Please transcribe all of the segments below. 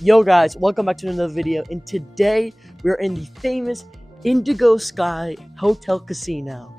Yo guys, welcome back to another video and today we're in the famous Indigo Sky Hotel Casino.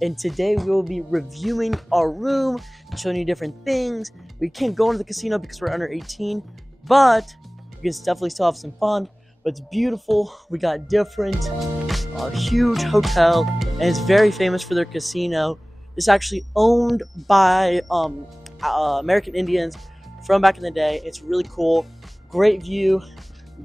And today we will be reviewing our room, showing you different things. We can't go into the casino because we're under 18, but we can definitely still have some fun. But it's beautiful. We got different, a huge hotel, and it's very famous for their casino. It's actually owned by um, uh, American Indians from back in the day. It's really cool. Great view,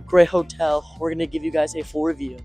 great hotel. We're gonna give you guys a full review.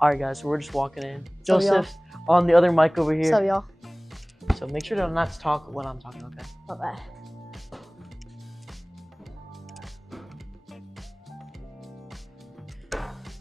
All right, guys, so we're just walking in. So, Joseph on the other mic over here. So y'all, So make sure to not talk when I'm talking, okay? not bad.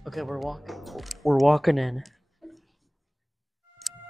Okay, we're walking. We're walking in.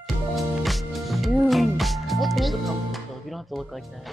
Shoot. Just Okay. look comfortable. You don't have to look like that.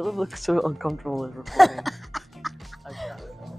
Just. Philip looks so uncomfortable in recording.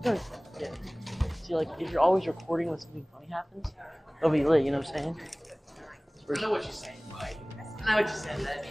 Okay. yeah. See, like, if you're always recording when something funny happens, it'll be lit. You know what I'm saying? I know what you're saying, Mike. I know what you're saying, let me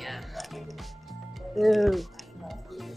in. Ew.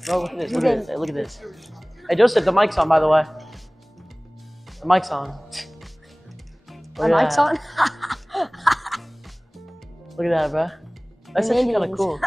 Bro, look at this. Look at this. Hey, look at this. Hey, Joseph, the mic's on, by the way. The mic's on. My Look at mic's that. on. Look at that, bro. That's And actually kind of Indians. cool.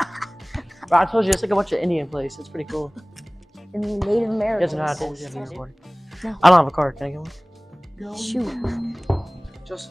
Bro, I told you, it's like a bunch of Indian place. It's pretty cool. In the Native You guys Americans. know how to do this. You have. No. I don't have a card. Can I get one? Shoot. Just.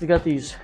We got these.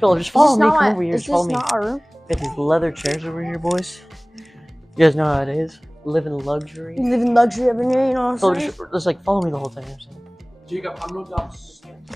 Philip, just follow Is me. this Come not, over here. is Just follow this me. not our room? We got these leather chairs over here, boys. You guys know how it is. Live in luxury. We live in luxury over here, you know what Philip, I'm saying? just, just like follow me the whole time. You know what Jacob, I'm not done.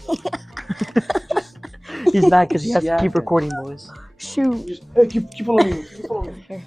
I'm saying? He's back because he has Yeah, to keep recording, boys. Shoot. Just, hey, keep, keep following me. Keep following me.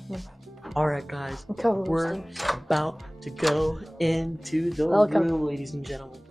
All right, guys. We're about to go into the Welcome. room, ladies and gentlemen.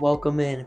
Welcome in.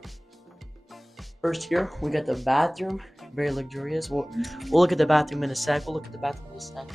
First here, we got the bathroom. Very luxurious. We'll, we'll look at the bathroom in a sec. We'll look at the bathroom in a sec.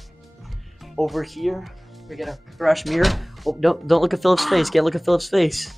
Over here, we got a fresh mirror. Oh, don't don't look at Philip's face. Can't look at Philip's face.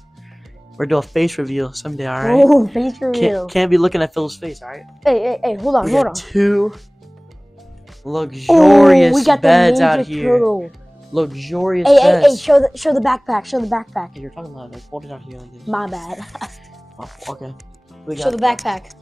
We're doing a face reveal someday, all right? Oh, face reveal. Can't, can't be looking at Phil's face, all right? Hey, hey, hey, hold on, We hold got on. two Oh, luxurious we got the beds out Ninja here. Turtle. Luxurious Hey, hey, beds. hey, show the show the backpack. Show the backpack. Hey, You're talking about like hold it out here like this. My bad. Oh, okay. We show the backpack.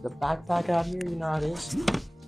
The backpack out here, you know how it is.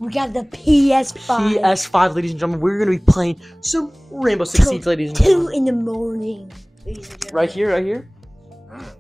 We got the PS5. PS5, ladies and gentlemen. We're gonna be playing some Rainbow Six Siege, ladies and gentlemen. Two in the morning. Right here, right here.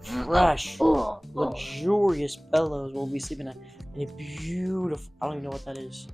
Fresh, oh, oh, oh, luxurious bellows. We'll be sleeping at in a beautiful. I don't even know what that is.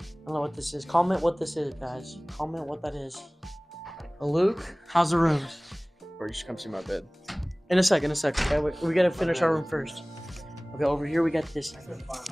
I don't know what this is. Comment what this is, guys. Comment what that is. Luke, how's the rooms? Or you should come see my bed. In a second, in a second. Okay, we, we gotta finish our room first. Okay, over here we got this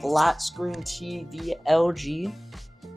flat screen TV LG.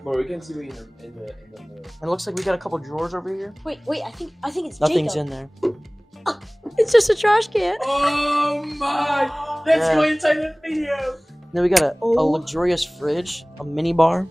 Bro, we can see me in the in the in the. And it looks like we got a couple drawers over here. Wait, wait. I think I think it's Nothing's Jacob. in there. Ah. It's just a trash can. Oh my! Let's Yeah. go inside the video. Then we got a, a Oh. luxurious fridge, a mini bar.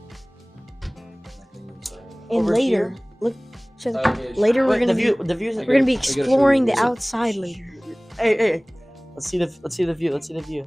And Over later, here. look. Show the, Okay, later we're gonna the be. The view. we're gonna be I gotta show you exploring the outside later. Hey, hey, hey. Let's see the. Let's see the view. Let's see the view.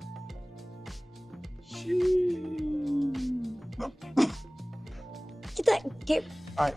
Get that. Get. All right.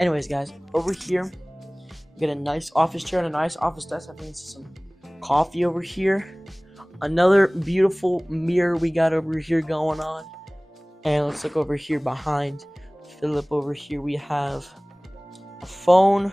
Anyways, guys, over here, got a nice office chair and a nice office desk. I think some coffee over here. Another beautiful mirror we got over here going on. And let's look over here behind Philip. Over here, we have a phone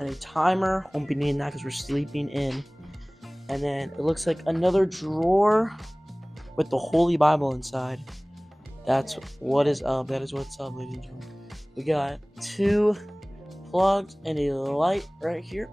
and a timer. Won't be needing that because we're sleeping in. And then it looks like another drawer with the Holy Bible inside. That's what is up. That is what's up, ladies and gentlemen. We got two plugs and a light right here.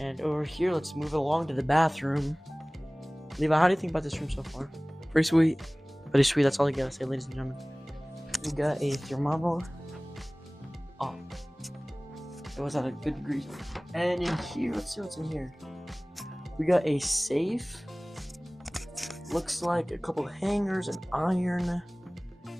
And over here, let's move along to the bathroom. Levi, how do you think about this room so far? Pretty sweet. Pretty sweet, that's all I gotta say, ladies and gentlemen. We got a thermometer. Oh. It was at a good degree. And in here, let's see what's in here. We got a safe. Looks like a couple hangers, an iron.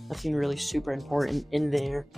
Nothing really super important in there.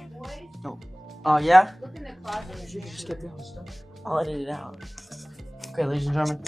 No. Oh, yeah? Look in the closet. You can just get the stuff. I'll edit it out. Okay, ladies and gentlemen.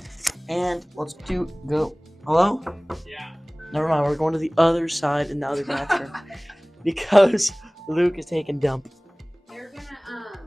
And let's do go. Hello? Yeah. Never mind. We're going to the other side in the other bathroom because Luke is taking dump. They're gonna um,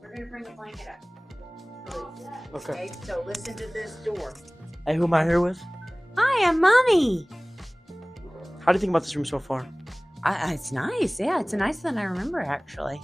we're gonna bring the blanket up. Okay. Okay, so listen to this door. Hey, who am I here with? Hi, I'm mommy. How do you think about this room so far? I, it's nice. Yeah, it's a nicer than I remember actually.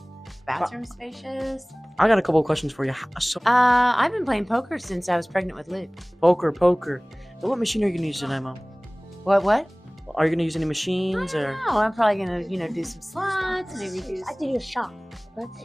Bathroom spacious. I got a couple of questions for you. So, Uh, I've been playing poker since I was pregnant with Luke. poker, poker. And what machine are you gonna use tonight, Mom? What? What? Are you gonna use any machines or? No, I'm probably gonna, you know, do some slots. Maybe do. I did a shot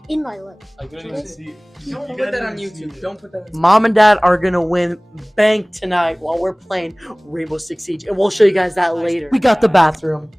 in my leg. Don't put that on YouTube. Don't put that. Mom and Dad are gonna win bank tonight while we're playing Rainbow Six Siege, and we'll show you guys that later. We got the bathroom.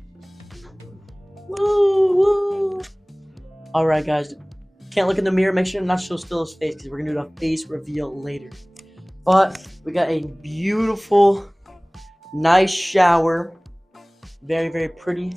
Woo woo! All right, guys. Can't look in the mirror. Make sure to not show still his face because we're gonna do a face reveal later. But we got a beautiful, nice shower. Very very pretty.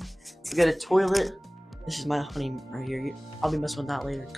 We got a toilet. This is my honey right here. I'll be messing with that later.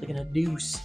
Looking a deuce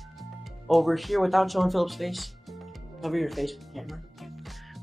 over here without showing Philip's face. Cover your face with the camera.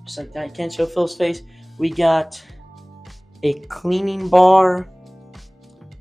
Just like that. You can't show Philip's face. We got a cleaning bar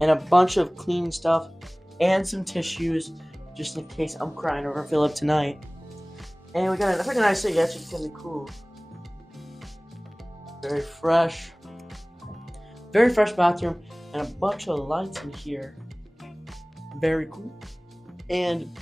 and a bunch of cleaning stuff and some tissues just in case I'm crying over Philip tonight. And we got a pretty nice thing. Actually, it's of cool. Very fresh. Very fresh bathroom and a bunch of lights in here. Very cool. And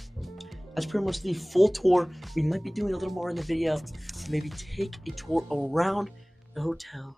that's pretty much the full tour. We might be doing a little more in the video. Maybe take a tour around the hotel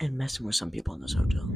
and messing with some people in this hotel.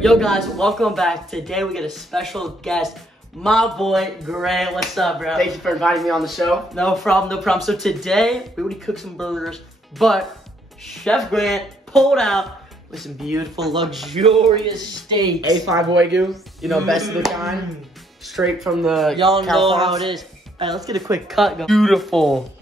Yo guys, welcome back. Today we got a special guest, my boy Gray. What's up, bro? Thank you for inviting me on the show. No problem, no problem. So today we already cooked some burgers, but Chef Grant pulled out with some beautiful, luxurious steaks. A5 Wagyu, you know, best of the kind, Mm. straight from the Y'all cow know how it is. All right, let's get a quick cut going. Beautiful,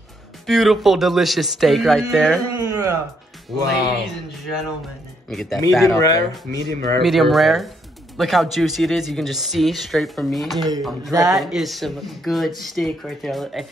beautiful, delicious steak right there. Mm. Wow. Ladies and gentlemen. Let me get that Medium rare. Medium rare. Medium perfect. rare. Look how juicy it is. You can just see straight from me. Dude, that is some good steak right there. Eh.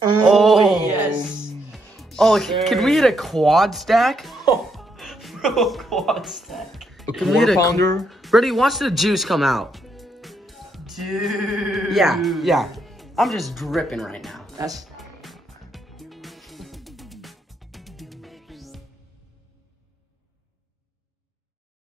Oh. yes. Oh, Sir. can we hit a quad stack? Oh, bro, quad stack. A Can we hit quarter a- pounder. Brady, watch the juice come out. Dude. Yeah, yeah. I'm just dripping right now. That's